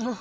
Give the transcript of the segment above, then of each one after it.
Those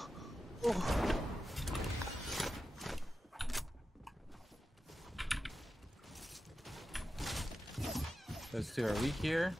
two are weak here.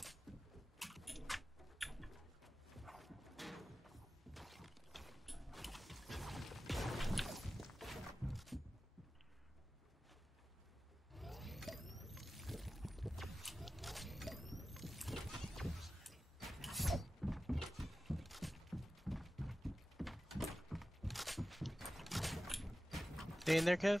Stay in there, Kev.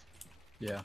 Yeah.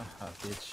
Ah, bitch.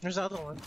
There's the other one.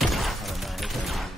I don't know. it's like-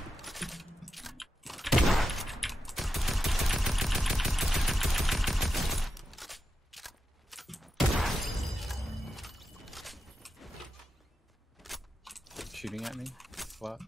Shooting at me? Fuck.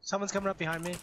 Someone's coming up behind me.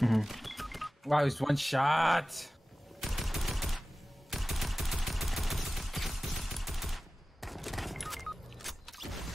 Mm-hmm. Wow, he's one shot.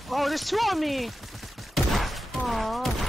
Oh, there's two on me. Aww. Oh.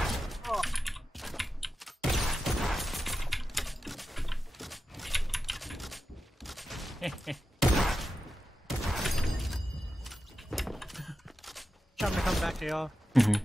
Trying to come back to y'all. Mm-hmm.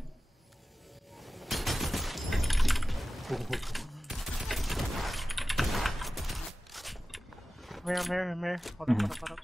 I'm here, I'm here, I'm here. Hold up, Mhm. hold up, hold up.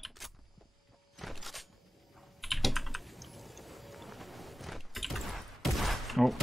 Oh.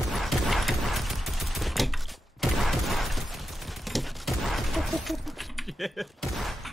Oh,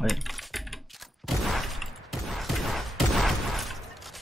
wait.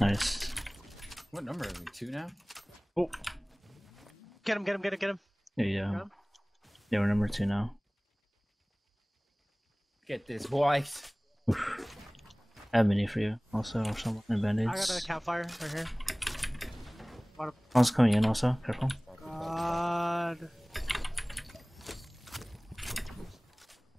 Nice. What number are we? Two now? Oh. Get him, get him, get him, get him. Yeah, yeah. Yeah. Yeah, we're number two now. Get this, boys. I have mini for you, also, or someone in band I got aids. a campfire right here. One's coming in, also. Careful. God.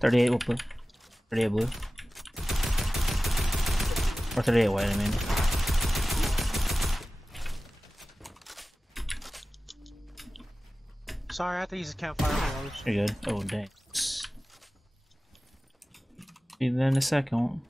38 with blue. 38 blue. Or 38 white, I mean. Sorry, I have to use a campfire. on those. You're good. Oh, dang. Be there in a second.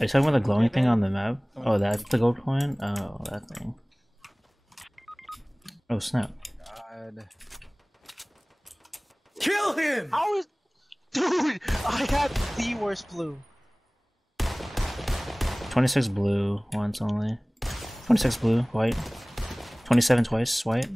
Are you talking about the glowing thing on the map? Oh, that's the gold coin? Oh, that thing. Oh, snap. God. Kill him! How is. Dude! I got the worst blue. 26 blue once only. 26 blue, white. 27 twice, white.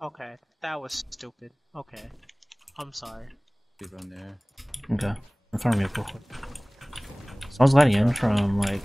Okay, that was stupid. Okay. I'm sorry. People in there. Okay. In front of me, real quick. Someone's letting in from, like...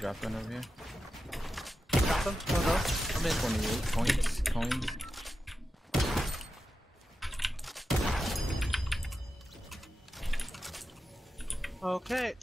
Drop one over here. Drop them. One of those. I'm in 28 points. Coins. Okay.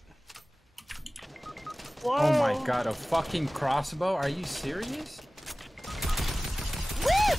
Oh my god, a fucking crossbow? Are you serious? A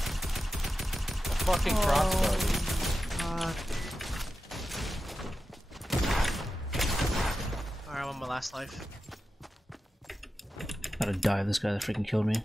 fucking oh crossbow. Alright, I'm on my last life. Gotta die of this guy that freaking killed me.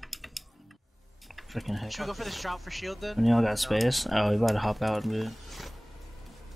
Freaking heck. Should we go for this drop for shield then? And y'all got space? Oh, we about to hop out, dude.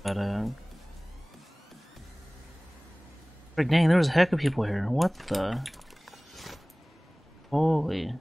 But, uh... Frick, dang, there was a heck of people here. What the? Holy.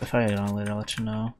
If I get on later, I'll let you know.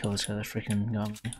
Kill this guy that freaking um, got me.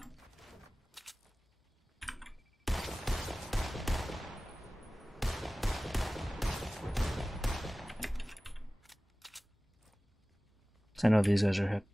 I know these guys are heck.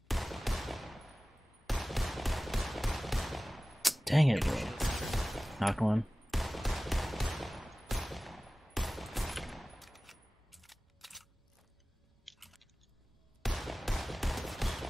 Dang it, bro. Knocked one.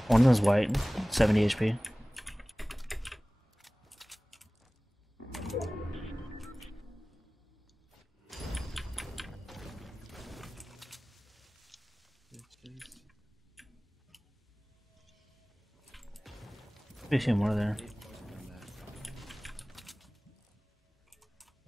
One of them's white, 70 HP. A few more there.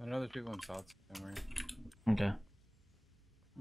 I know there's people in South somewhere. Okay,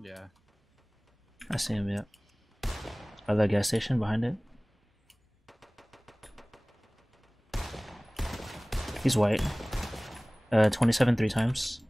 Yeah. I see him, yeah. By the gas station behind it. He's white. Uh, 27 three times.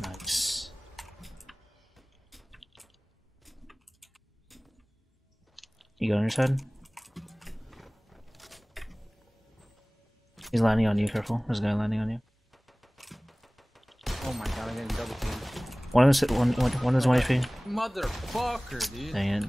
Nice. You got on your side? He's landing on you, careful. There's a guy landing on you. Oh my god, I'm getting double teamed. One of them, one, one, one is one HP. Motherfucker, dude. Dang it.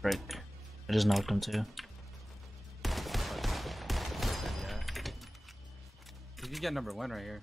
Break. I just knocked him too. Yeah. You can get number one right here.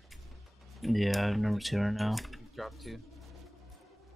Yeah, I'm number two right now. You drop two.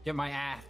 Get my ass.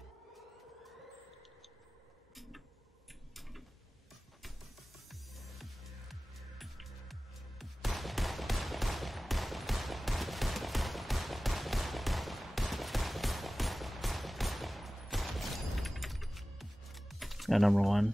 Got number one.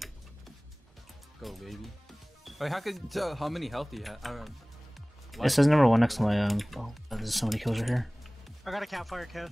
Go, baby. Wait, how could you tell how many health you have? I don't know. It says number one next to my um. Oh, there's so many kills right here. I got a campfire, Kev.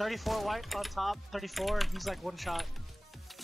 34 white on top, 34, he's like one shot.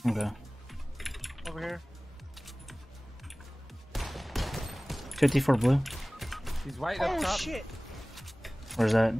Okay. Over here. 54 blue. He's white oh, up top. Oh shit! Where's that?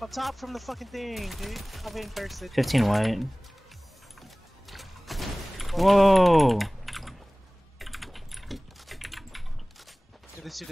Up top from the fucking thing, dude. I'm being thirsty. 15 white. Whoa! Dude, this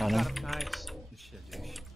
Oh, yeah, Nice. Good shit, dude.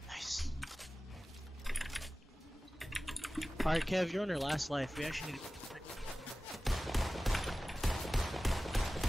Alright, Kev, you're on your last life. We actually need to.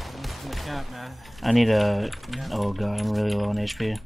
I'm in the camp, man. I need a. Oh god, I'm really low on HP.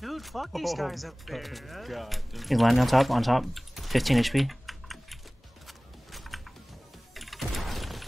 Dude, fuck these oh, guys up oh, there. God, dude. He's landing on top, on top. 15 HP.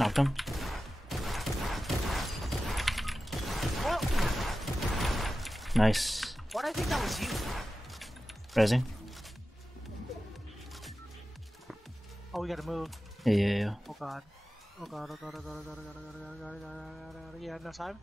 Knocked him. Well, Nice. Why do I think that was you? Resing. Oh, we gotta move. Yeah, yeah, yeah. Oh god. Oh god, oh god, oh god, oh god, oh god, oh god, oh god, oh god, oh god, oh god, oh god. Yeah, enough time?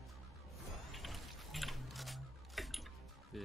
Yeah.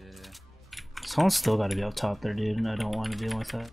Someone's still gotta be up top there, dude, and I don't want to deal with that.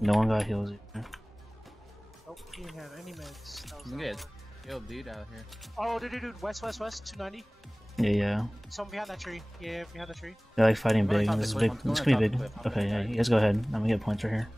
No one got heals either. Oh, he didn't have any meds. That was You not get one. killed, dude, out here. Oh, dude, dude, dude. West, west, west. 290. Yeah, yeah. Someone behind that tree. Yeah, behind that tree. They're like fighting big. This is big. This on could be big. the cliff, I'm Okay, yeah. You guys go ahead. I'm gonna get points right here.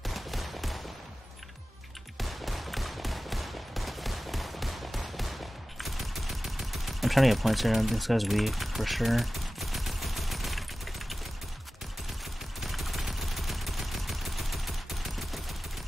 I'm trying to get points here. This guy's weak for sure.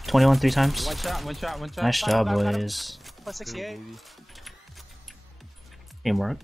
Twenty-one three times. One shot, one shot, one shot. Nice job, got him, got him. boys. 68. baby. Teamwork.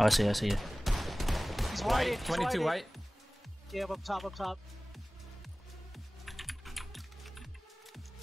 Oh, I see. I see. you. He's White, white. 22 white. Yeah, up top, up top.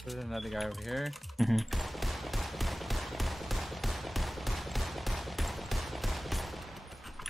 There's another guy over here. Mm -hmm.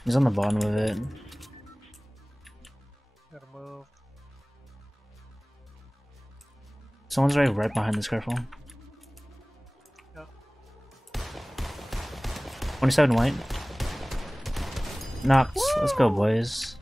He's on the bottom of it. Gotta move. Someone's right right behind this careful. Yep. 27 white. Knocked. Let's go, boys.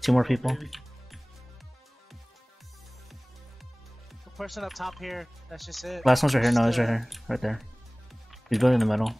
Two more people. The person up top here. That's just it. Last one's right here. No, he's right here. Right there. He's going in the middle.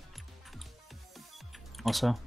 Also.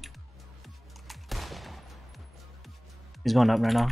He's going up right now.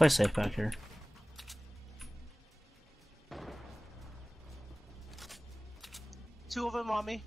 Play safe back here. Two of them on me.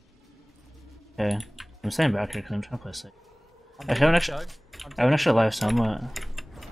Okay. I'm staying back here because I'm trying to play safe. I'm I have taking an a extra- chug. I'm I have an taking extra life, so I'm uh,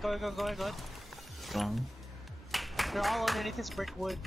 Go ahead, go, go ahead, go ahead. strong. They're all underneath this brick wood.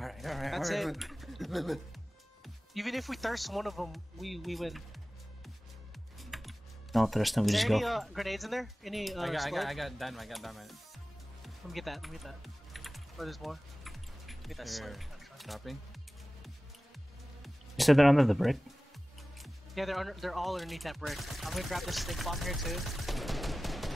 Alright, alright, That's alright. Even if we thirst one of them, we we win. No thirsting, we Is just there any go. uh, grenades in there? Any uh, I got, I got, I got dynamite, I got dynamite. Let me get that. Let me get that. Or there's more. Get that Here. slurp. That's right. Dropping. You said they're under the brick? Yeah, they're under, they're all underneath that brick. I'm gonna grab this stink bomb here too.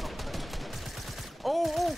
Oh, Oh, oh!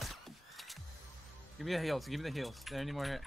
Give me the heals, give me the heals. Is there any more here?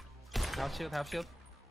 Half shield, half shield?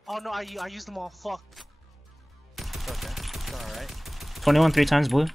oh no, I I used them all. Fuck. It's okay. It's alright. 21 three times blue.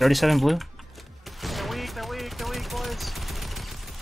Thirty-seven blue. They're weak. They're weak. They're weak, boys.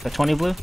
The twenty blue.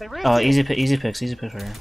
They uh, ripped Oh, easy, easy picks, easy picks right here.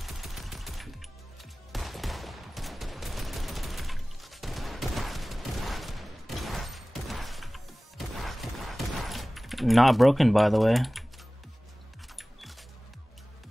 Not broken, by the way.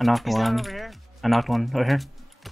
I knocked He's one. I knocked one over here.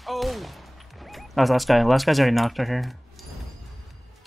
Oh! That was the last guy. Last guy's already knocked right here.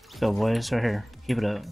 Let's go, boys. Right here. Keep it up.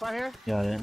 Right here. Got it.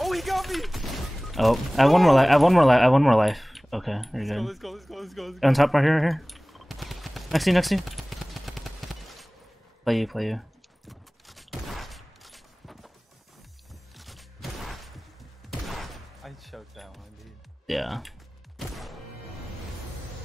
Oh, he got me! Oh, I have one more life. I have one more life. I have one more life. Okay, you're go, good. let's go, let's go, let's go, let's go. On top right here, right here. Next to you, next to you. Play you, play you. I choked that one, dude. Yeah.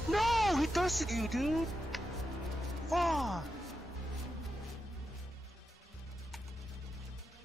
No, he thirsted you, dude.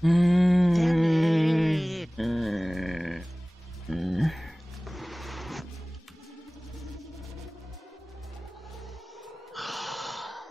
Damn it.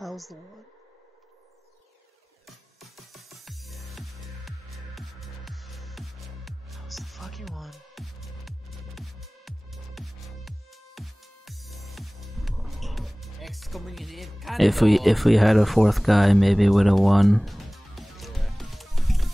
That was the one. That was the fucking one. If we if we had a fourth guy, maybe we'd have won.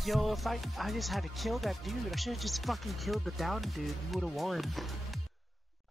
Yo, if I I just had to kill that dude, I should have just fucking killed the down dude. We would have won.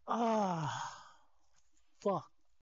Ah, fuck.